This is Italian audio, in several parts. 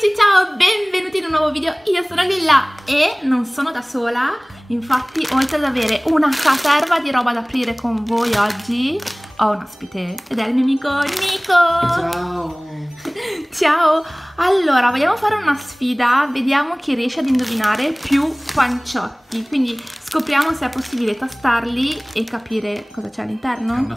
amici, ciao, benvenuti in un nuovo video, io sono Lilla e non sono da sola, infatti oltre ad avere una caterva di roba da aprire con voi oggi, ho un ospite ed è il mio amico Nico! Ciao! Ciao! Allora, vogliamo fare una sfida, vediamo chi riesce ad indovinare più panciotti, quindi scopriamo se è possibile tastarli e capire cosa c'è È all'interno. una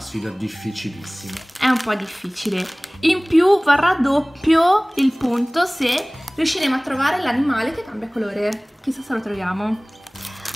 sfida difficilissima. È un po' difficile. In più varrà doppio il punto se riusciremo a trovare l'animale che cambia colore. Chissà se lo troviamo.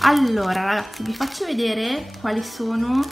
Allora, ragazzi, vi faccio vedere quali sono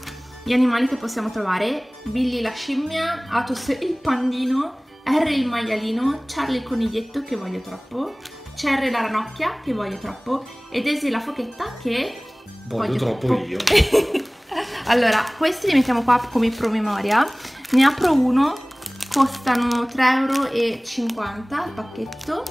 gli animali che possiamo trovare. Billy la scimmia, Atos il pandino, Harry il maialino, Charlie il coniglietto che voglio troppo, Cherry la ranocchia che voglio troppo e Daisy la fochetta che Voglio troppo io. allora, questi li mettiamo qua come promemoria. Ne apro uno, costano 3,50 euro il pacchetto.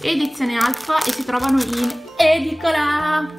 Edizione alfa e si trovano in edicola.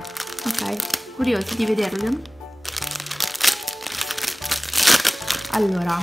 Ok, curiosi di vederli. Allora,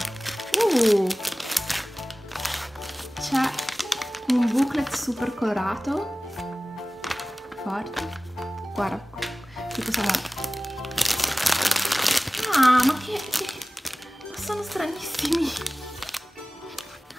uh, c'è un booklet super colorato. Forte. Guarda, qui possiamo Ah, ma che, che- ma sono stranissimi.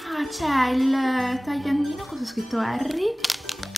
Ah, c'è il tagliandino con scritto Harry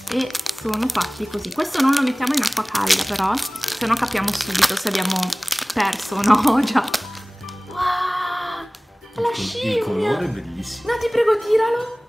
e sono fatti così. Questo non lo mettiamo in acqua calda però, se no capiamo subito se abbiamo perso o no già. Wow! La Il scimmia! colore è bellissimo. No, ti prego, tiralo.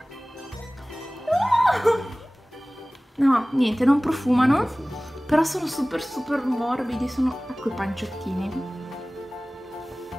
No! Niente, non profumano. Non profumo. Però sono super super morbidi, sono ecco i panciottini.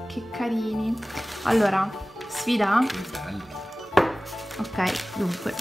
Che carini. Allora, sfida? Ok, dunque.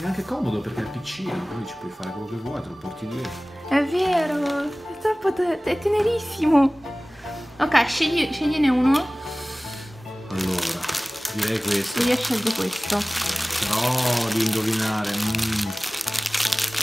È anche comodo perché è piccino, quindi ci puoi fare quello che vuoi, te lo porti dietro. È vero, è troppo è tenerissimo. Ok, scegli, scegliene uno. Allora, direi questo. Io scelgo questo. Però di indovinare. mm,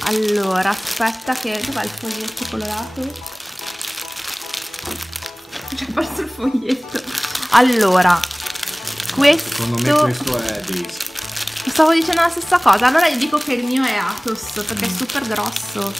Allora, aspetta che... Dov'è il foglietto colorato? Ho perso il foglietto. Allora, questo... secondo me questo è Daisy. Stavo dicendo la stessa cosa, allora io dico che il mio è Atos, perché è super grosso.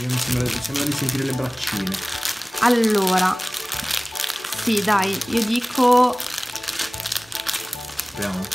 Io mi sembra, mi sembra di sentire le braccine. Allora, sì dai, io dico... Speriamo.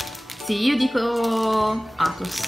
Sì, io dico Atos.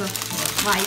Vai.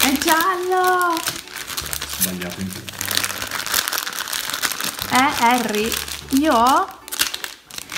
È giallo! Sbagliato in tutto. È Harry. Io ho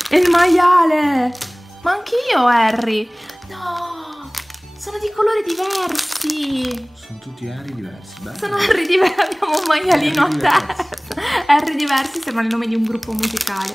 il maiale. Ma anch'io Harry. No! Sono di colori diversi. Sono tutti aerei diversi. Bello. Sono Harry diversi. Abbiamo un maialino a Harry testa. Harry diversi sembra il nome di un gruppo musicale.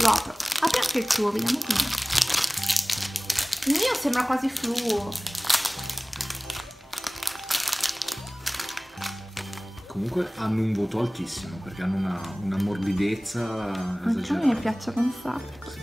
Lo apro. Apri anche il tuo, vediamo com'è. Il mio sembra quasi fluo. Comunque hanno un voto altissimo perché hanno una, una morbidezza Anche a me piacciono un sacco. Sì.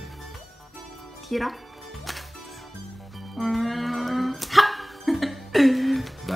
Tira. Mm.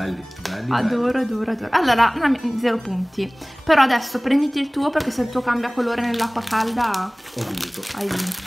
Belli, belli, belli. Adoro, adoro, adoro. Allora, no, zero punti. Però adesso prenditi il tuo perché se il tuo cambia colore nell'acqua calda Ho vinto. hai vinto.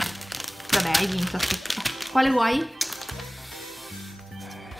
Vabbè, hai vinto. aspetta. Quale vuoi?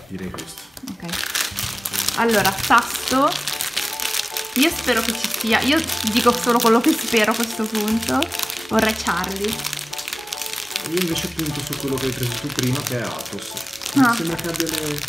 Direi questo. Ok. Allora, tasto. Io spero che ci sia. Io dico solo quello che spero a questo punto. Vorrei Charlie. Io invece punto su quello che hai preso tu prima che è Atos. Ah. Mi sembra che abbia le, eh,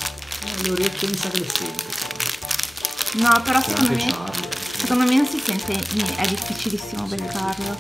le orecchie, mi sa che le sente. poi. No, però secondo me. Charlie. Secondo me non si sente. niente, È difficilissimo Sì, beccarlo.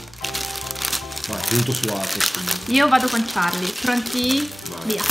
Vai, punto su Atos. Io vado con Charlie. Pronti? Vai. Via.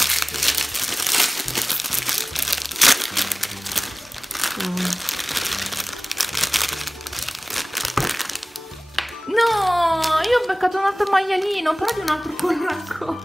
No, io ho beccato un altro maialino, però di un altro ancora.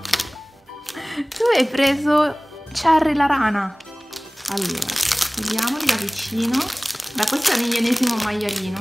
Tu hai preso Cherry la rana. Allora, vediamoli da vicino. Beh, questo è l'ennesimo maialino.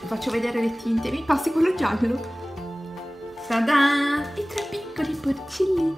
Vi faccio vedere le tinte. Mi passi quello giallo. Tada! I tre piccoli porcilli.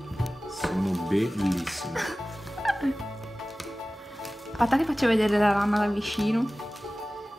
Sono bellissimi. Aspetta che faccio vedere la rana da vicino.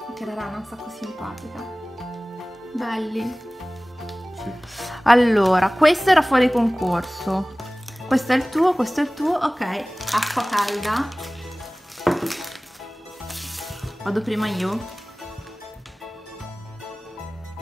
Anche la rana è un sacco simpatica. Belli. Sì. Allora, questo era fuori concorso. Questo è il tuo, questo è il tuo. Ok, acqua calda. Vado prima io.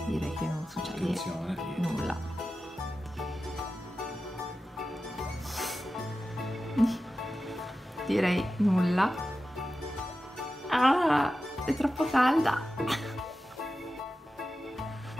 Direi che non succede Attenzione. nulla. Direi nulla. Ah, è troppo calda.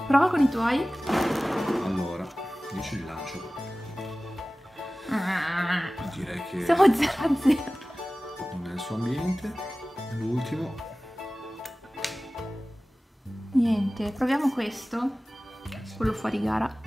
Prova con i tuoi. Allora, io ci lancio. Direi che siamo 0 a 0. non è il suo ambiente. L'ultimo. Niente, proviamo questo. Quello fuori gara.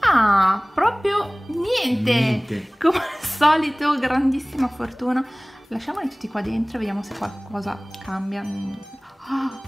Ah, proprio niente. Niente. Come al solito, grandissima fortuna. Lasciamoli tutti qua dentro vediamo se qualcosa cambia. Ah,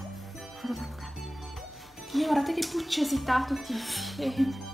guardate che pucciosità tutti insieme.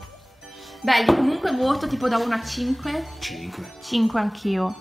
Belli, comunque voto tipo da 1 a 5. 5. 5 anch'io.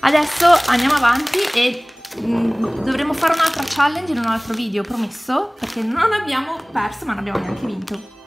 Adesso andiamo avanti e mm, dovremo fare un'altra challenge in un altro video, promesso, perché non abbiamo perso ma non abbiamo neanche vinto.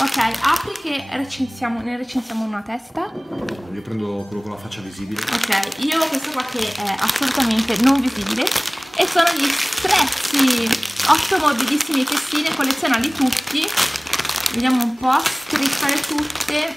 Ok, apri che recensiamo, ne recensiamo una testa. Io prendo quello con la faccia visibile. Ok, io ho questo qua che è assolutamente non visibile e sono gli strezzi, 8 morbidissimi testine, collezionali tutti. Vediamo un po', strippare tutte.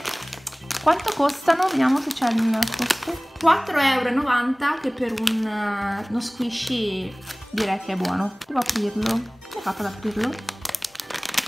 Quanto costano? Vediamo se c'è il costo. 4,90 euro che per un, eh, uno squishy direi che è buono. Devo aprirlo. Come fatto ad aprirlo?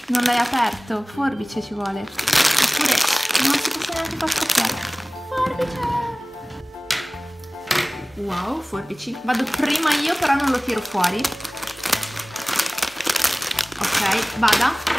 Non l'hai aperto? Forbice ci vuole. Oppure non si può neanche far scoppiare. Forbice! Wow, forbici. Vado prima io, però non lo tiro fuori. Ok, vada.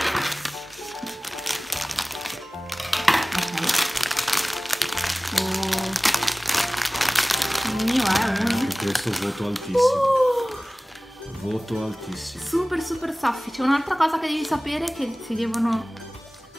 Il mio è un... Questo voto altissimo. Uh, Voto altissimo. super super soffice. Un'altra cosa che devi sapere è che si devono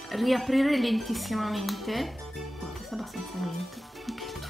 riaprire lentissimamente. Oh, questo è abbastanza lento. Anche il tuo.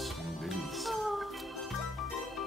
Sono bellissimi.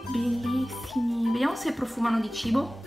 Bellissimi. Vediamo se profumano di cibo.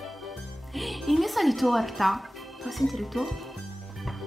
Il mio sa di torta. Puoi sentire il tuo?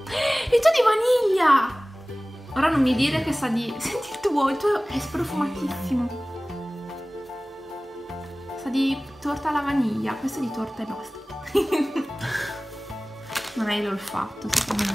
Il tuo di vaniglia! Ora non mi dire che sa di... Senti il tuo, il tuo è sprofumatissimo. Sa di torta alla vaniglia. Questo è di torta e basta. non hai l'olfatto, secondo me.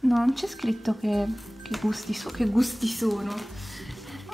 No, non c'è scritto che, che gusti, so- che gusti sono.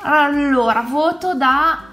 Allora, voto da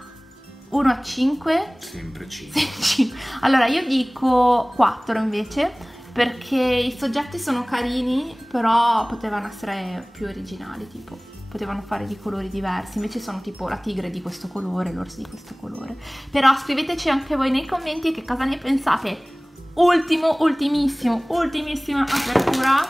1 a 5. Sempre 5. Sì. Allora io dico 4 invece perché i soggetti sono carini però potevano essere più originali tipo potevano fare di colori diversi. Invece sono tipo la tigre di questo colore l'orso di questo colore. Però scriveteci anche voi nei commenti che cosa ne pensate. Ultimo ultimissimo ultimissima apertura.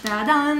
Tadan!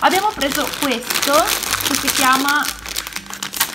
abbiamo preso questo che si chiama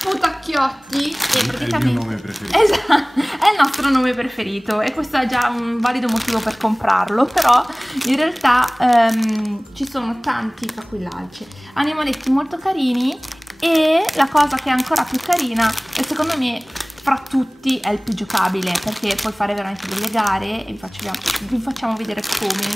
Sputacchiotti. E È il praticamente mio nome preferito. Esatto, il nostro nome preferito e questo è già un valido motivo per comprarlo, però in realtà ehm, ci sono tanti caquillalci, animaletti molto carini e la cosa che è ancora più carina e secondo me fra tutti è il più giocabile perché puoi fare veramente delle gare e vi, faccio- vi facciamo vedere come.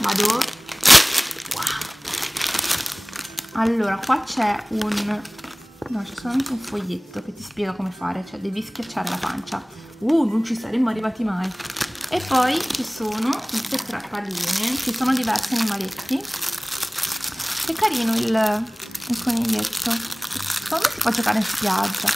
Vado. Wow. Allora, qua c'è un No, c'è solamente un foglietto che ti spiega come fare, cioè devi schiacciare la pancia. Uh, non ci saremmo arrivati mai. E poi ci sono queste tre palline, ci sono diversi animaletti. Che carino il, il coniglietto. Secondo me si può giocare in spiaggia,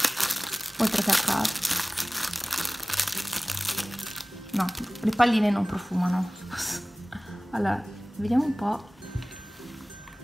oltre che a casa. No, le palline non profumano. Allora, vediamo un po'.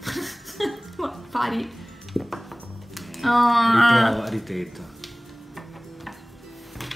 Pari. Ah. Riprova, ritenta.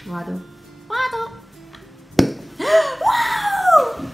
Vado. Vado. Wow!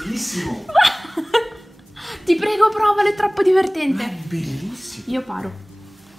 Bellissimo! Ti prego, provalo, è troppo Ma è divertente. bellissimo! Io paro.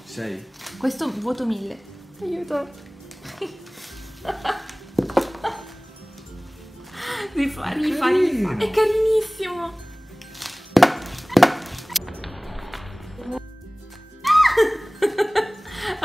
Sei? Questo voto 1000. Aiuto. Rifà, rifà. carino. È carinissimo.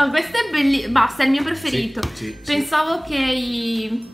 No, questo è bellissimo. Basta, è il mio preferito. Sì, sì, sì. Pensavo che i,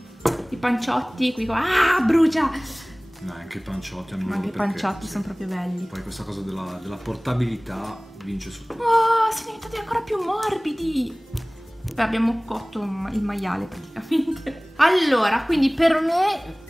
i panciotti qui. Ah, brucia! No, anche i panciotti hanno Ma anche i panciotti sì. sono proprio belli. Poi questa cosa della, della portabilità vince su tutto. Oh, sono diventati ancora più morbidi. Beh, abbiamo cotto il maiale praticamente. Allora, quindi per me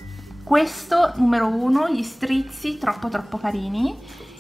questo numero uno, gli strizzi troppo troppo carini.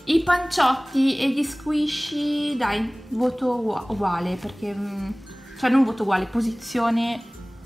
I panciotti e gli squishy, dai, voto ugua- uguale perché... mm, Cioè non voto uguale, posizione...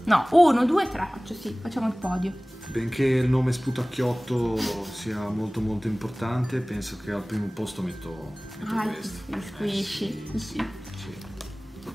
No, uno, due, tre faccio sì, facciamo il podio. Benché il nome sputacchiotto sia molto molto importante, penso che al primo posto metto, metto Ah, questo. gli squishy. Eh, sì, sì, sì.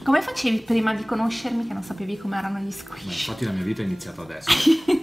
Come facevi prima di conoscermi che non sapevi come erano gli Ma squish? infatti la mia vita è iniziata adesso.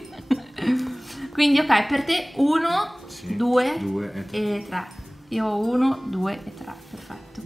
Quindi ok, per te uno, Sì, due, due e tre. e tre. Io ho uno, due e tre, perfetto.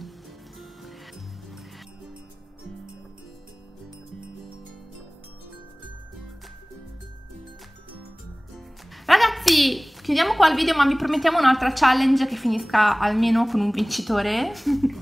Ragazzi, chiudiamo qua il video, ma vi promettiamo un'altra challenge che finisca almeno con un vincitore.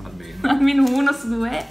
Almeno. almeno uno su due.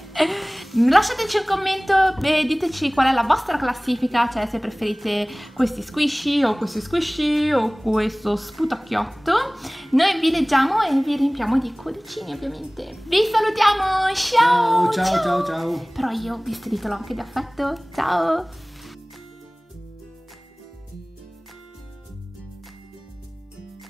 Lasciateci un commento e diteci qual è la vostra classifica, cioè se preferite questi squishy o questi squishy o questo sputacchiotto. Noi vi leggiamo e vi riempiamo di cuoricini ovviamente. Vi salutiamo, ciao! Ciao ciao ciao ciao. Però io vi stritolo anche di affetto, ciao!